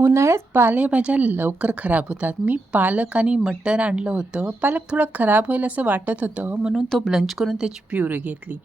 उन्हाळ्यात पालेभाज्या लवकर खराब होतात. मी पालक आणि मटर आणलं होतं. पालक थोडं खराब होईल असं वाटत होतं म्हणून तो ब्लंच करून त्याची प्युरी घेतली.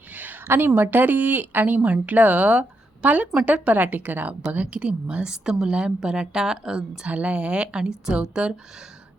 आणि मटरी आणि म्हटलं पालक मटर पराठे करा. बघा किती मस्त मुलायम पराठा झाला आहे आणि चव तर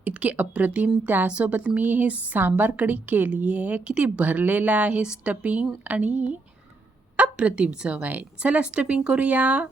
इतके अप्रतिम. त्यासोबत मी हे सांबार कढी केली आहे किती भरलेलं आहे स्टपिंग आणि अप्रतिम चव आहे. चला स्टपिंग करूया.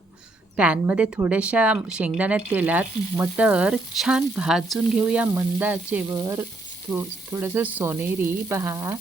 पॅनमध्ये थोड्याशा शेंगदाण्यात तेलात मटर छान भाजून घेऊया. मंद आचेवर थो थोडंसं सोनेरी पहा.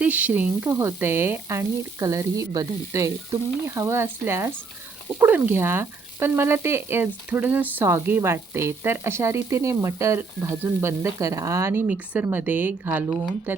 ते श्रिंक होते आणि कलरही बदलतो आहे तुम्ही हवं असल्यास उकडून घ्या पण मला ते थोडंसं सॉगी वाटते. तर अशा रीतीने मटर भाजून बंद करा आणि मिक्सरमध्ये घालून त्यात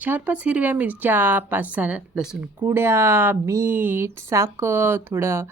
चार पाच हिरव्या मिरच्या पाच सहा लसूण कुड्या मीठ साखर थोडं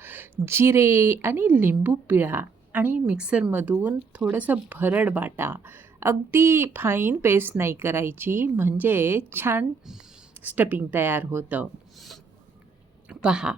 जिरे आणि लिंबू पिळा आणि मिक्सरमधून थोडंसं भरड बाटा अगदी फाईन पेस्ट नाही करायची म्हणजे छान स्टपिंग तयार होतं. पहा.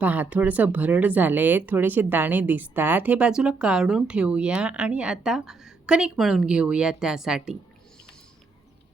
पहा थोडंसं भरड झालं आहे थोडेसे दाणे दिसतात. हे बाजूला काढून ठेवूया आणि आता कणिक मळून घेऊया त्यासाठी.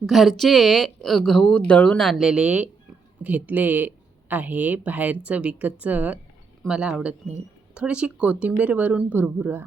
घरचे गहू दळून आणलेले घेतले आहे. बाहेरचं विकतचं मला आवडत नाही. थोडीशी कोथिंबीर वरून भुरभुरा.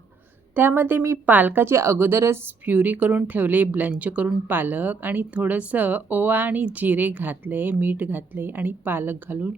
त्यामध्ये मी पालकाची अगोदरच प्युरी करून ठेवले ब्लंच करून पालक आणि थोडंसं ओवा आणि जिरे घातले मीठ घातले आणि पालक घालून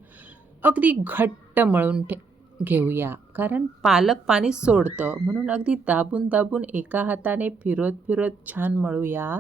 अगदी घट्ट मळून ठे घेऊया. कारण पालक पाणी सोडतं. म्हणून अगदी दाबून दाबून एका हाताने फिरत फिरत छान मळूया.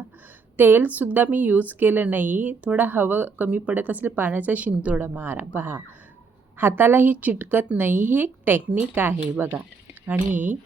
तेलसुद्धा मी यूज केलं नाही. थोडा हवं कमी पडत असेल पाण्याचा शिंतोडा मारा पहा. हातालाही चिटकत नाही. ही एक टेक्निक आहे बघा. आणि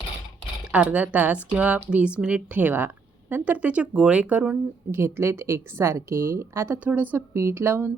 अर्धा तास किंवा वीस मिनिट ठेवा. नंतर त्याचे गोळे करून घेतलेत एकसारखे. आता थोडंसं पीठ लावून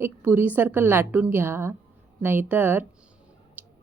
एक पुरीसारखं लाटून घ्या. नाहीतर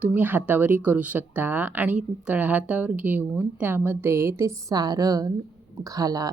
तुम्ही हातावरही करू शकता. आणि तळहातावर घेऊन त्यामध्ये ते सारण घाला.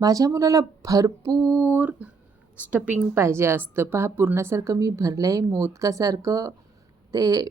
माझ्या मुलाला भरपूर स्टपिंग पाहिजे असतं. पहा पूर्णासारखं मी भरलं आहे मोदकासारखं ते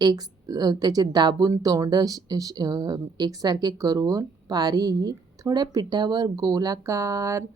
एक त्याचे दाबून तोंड श- एकसारखे करून पारी थोड्या पिठावर गोलाकार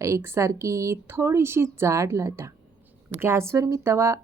एकसारखी थोडीशी जाड लाटा. गॅसवर मी तवा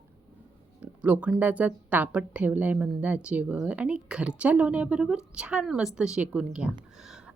लोखंडाचा तापट ठेवला आहे मंदाचेवर आणि घरच्या लोण्याबरोबर छान मस्त शेकून घ्या.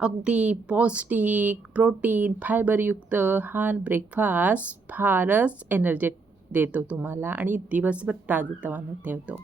अगदी पौष्टिक प्रोटीन फायबरयुक्त हा ब्रेकफास्ट फारच एनर्जेट देतो तुम्हाला आणि दिवसभर ताजतवानं ठेवतो.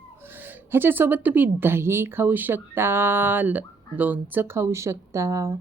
ह्याच्यासोबत तुम्ही दही खाऊ शकता ल लोणचं खाऊ शकता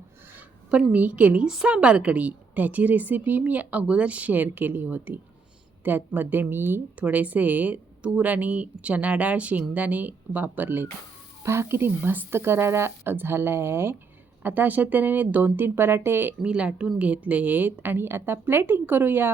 पण मी केली सांबार कढी त्याची रेसिपी मी अगोदर शेअर केली होती. त्यातमध्ये मी थोडेसे तूर आणि चणाडाळ शेंगदाणे वापरले पहा किती मस्त करारा झाला आहे आता अशा तऱ्हेने दोन तीन पराठे मी लाटून घेतले आहेत आणि आता प्लेटिंग करूया.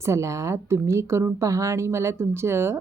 चला तुम्ही करून पहा आणि मला तुमचं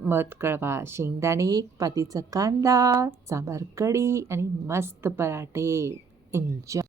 मत कळवा. शेंगदाणे पातीचा कांदा सांबार कढी आणि मस्त पराठे. एन्जॉय